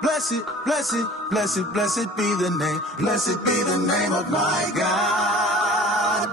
Blessed, blessed, blessed, blessed be the name. Blessed be the name of my God.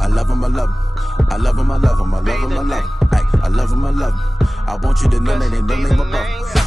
I love him, I love him. I love him, I love him, I love him, I love him. I love him, I love him. I want you to know that ain't no name above.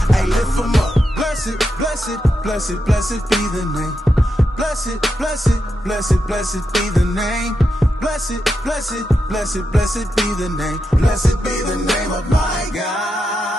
Hey, lift him up. Blessed, blessed, blessed, blessed be the name. Blessed, blessed, blessed, blessed be the name. Blessed, blessed, blessed, blessed be the name. Blessed be the name of my God.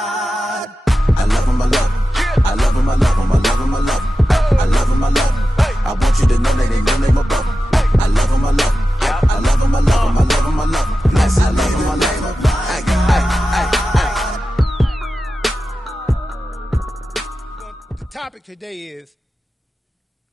Today is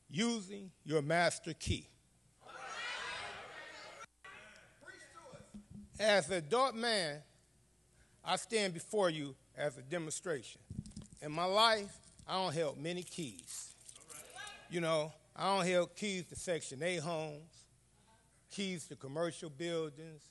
using your master key. As an adult man, I stand before you as a demonstration. In my life, I don't hold many keys. You know, I don't hold keys to Section 8 homes, keys to commercial buildings,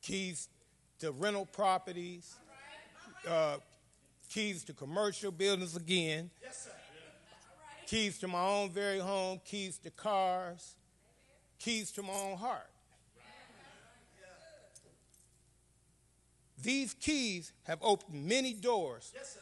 keys to rental properties, uh, keys to commercial buildings again, keys to my own very home, keys to cars, keys to my own heart. These keys have opened many doors, yes,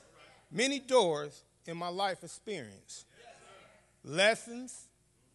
many doors in my life experience. Yes, Lessons,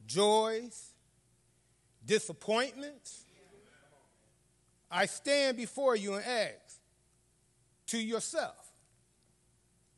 joys, disappointments. I stand before you and ask to yourself,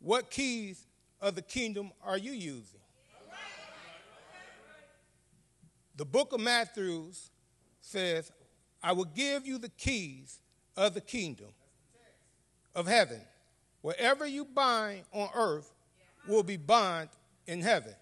what keys of the kingdom are you using? The book of Matthew says, I will give you the keys of the kingdom of heaven. Whatever you bind on earth will be bound in heaven.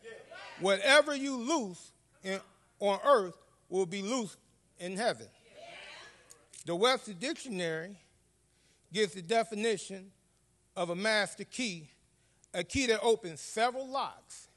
Whatever you loose in, on earth will be loosed in heaven. The Webster Dictionary gives the definition of a master key, a key that opens several locks,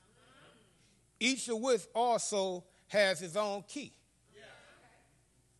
each of which also has his own key.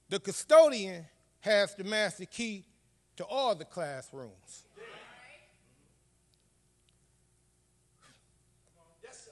The custodian has the master key to all the classrooms. Yes sir.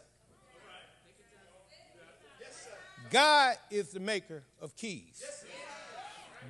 Yes sir. God is the maker of keys.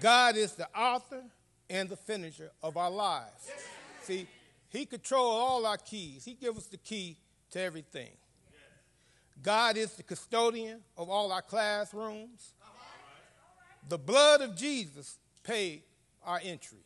God is the author and the finisher of our lives. See, He controls all our keys. He gives us the key to everything. God is the custodian of all our classrooms. The blood of Jesus paid our entry.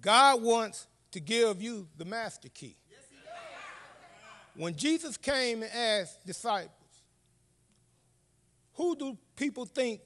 God wants to give you the master key. When Jesus came and asked disciples, who do people think,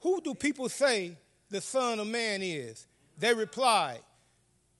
who do people say the Son of Man is? They replied,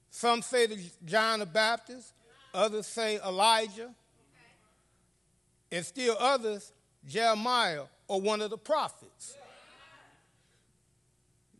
some say John the Baptist, others say Elijah, and still others, Jeremiah or one of the prophets.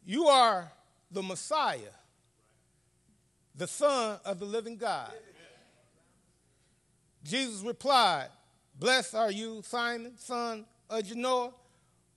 You are the Messiah, the Son of the living God. Jesus replied, Blessed are you, Simon, son of Jonah,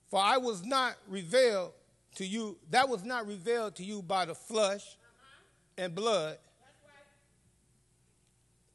for I was not revealed to you, that was not revealed to you by the flesh and blood.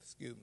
Excuse me.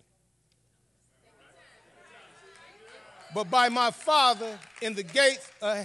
But by my Father in the gates, uh,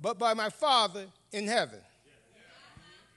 but by my Father in heaven.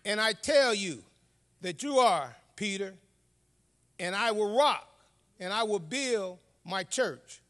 And I tell you that you are Peter, and I will rock and I will build my church,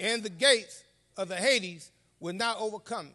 and the gates of the Hades will not overcome it.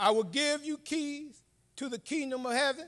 I will give you keys to the kingdom of heaven.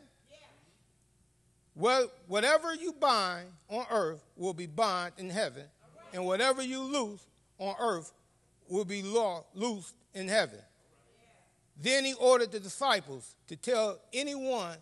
Well, whatever you bind on earth will be bound in heaven, and whatever you loose on earth will be loosed in heaven. Then he ordered the disciples to tell anyone,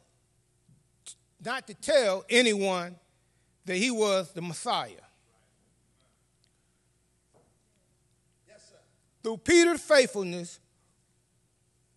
not to tell anyone that he was the Messiah. Through Peter's faithfulness,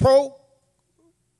pro,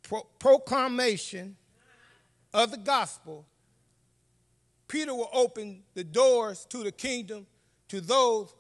pro, proclamation of the gospel, Peter will open the doors to the kingdom to those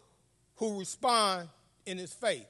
who respond in his faith.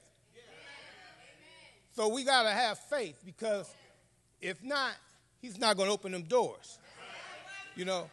So we got to have faith because if not, he's not going to open them doors. You know?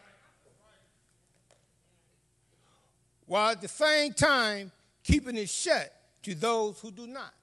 While at the same time, keeping it shut to those who do not.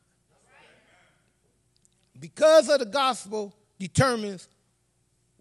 Because of the gospel determines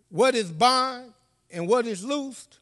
what is bound and what is loosed,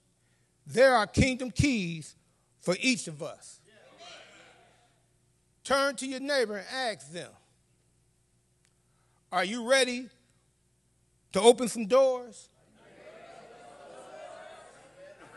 there are kingdom keys for each of us. Turn to your neighbor and ask them, Are you ready to open some doors?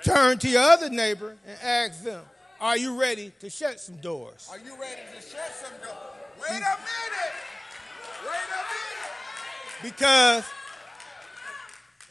Turn to your other neighbor and ask them, Are you ready to shut some doors? Are you ready to shut some doors? Wait a minute. Because,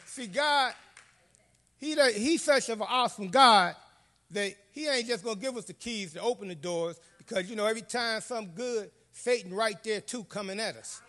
see, God, he, He's such of an awesome God that He ain't just going to give us the keys to open the doors because, you know, every time something good, Satan right there too coming at us.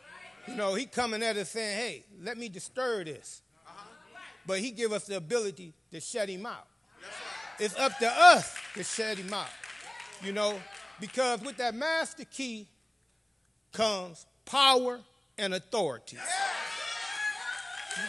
You know, he coming at us saying, hey, let me disturb this. But he give us the ability to shut him out. It's up to us to shut him out. You know, because with that master key comes power and authority.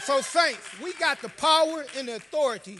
So, saints, we got the power and the authority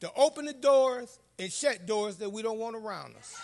to open the doors and shut doors that we don't want around us.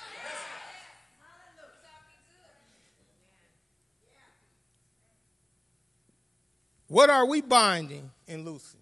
What are we binding and loosing?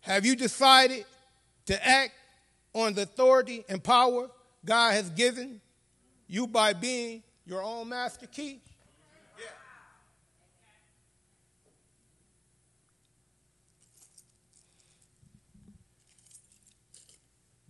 Have you decided to act on the authority and power God has given you by being your own master key? Yeah.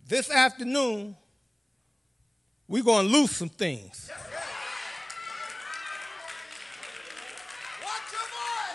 This afternoon, we're going to lose some things.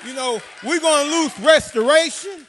You know, we're going to lose restoration.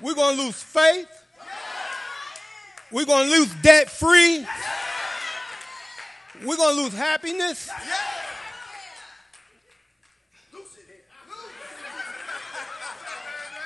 We're going to lose faith. We're going to lose debt free. We're going to lose happiness.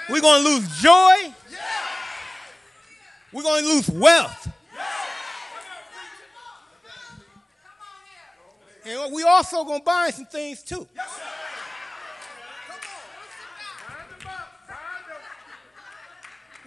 We're going to lose joy. We're going to lose wealth. And we also going to buy some things too.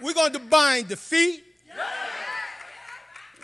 We're going to bind defeat.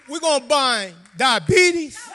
We're going to bind diabetes.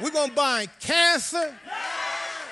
We're going to bind cancer.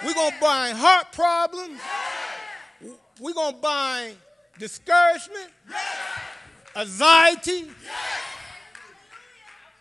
We're going to bind heart problems. We're going to bind discouragement, anxiety,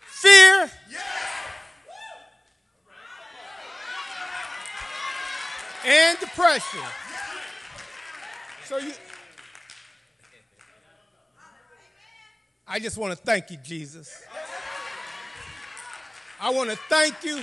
fear. And depression. So you I just want to thank you, Jesus. I want to thank you.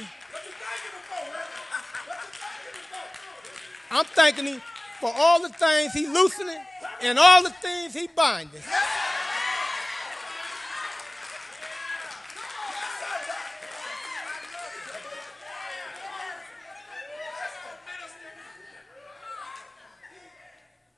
I'm thanking him for all the things he loosening and all the things he binding.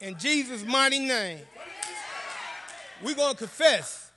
In Jesus' mighty name, we're going to confess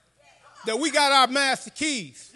that we got our master keys.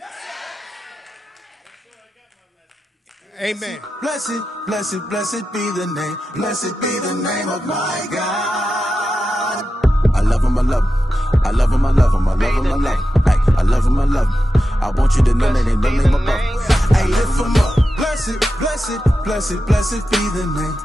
Amen. Blessed, blessed, blessed be the name. Blessed be the name of my God. I love him, I love him. I love him, I love him, I love him, I love him. Hey, I love him, I love him. I want you to know that ain't no name above him. Hey, lift him up. Blessed, blessed, blessed, blessed be the name.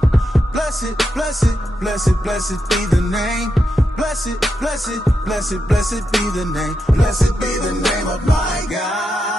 Blessed, blessed, blessed, blessed be the name. Blessed, blessed, blessed, blessed be the name. Blessed be the name of my God.